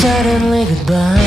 Suddenly goodbye.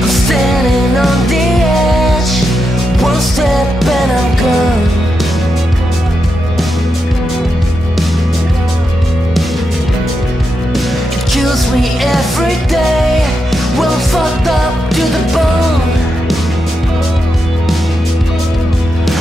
I'm standing on the edge One step and I'm gone. It kills me every day Well, fucked up to the bone.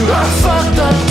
I'm fucked up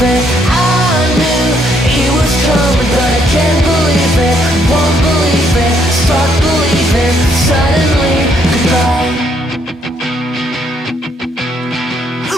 I knew it was coming But I can't believe it. Won't believe it. Believing. Suddenly, goodbye.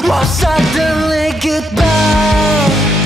Well, suddenly goodbye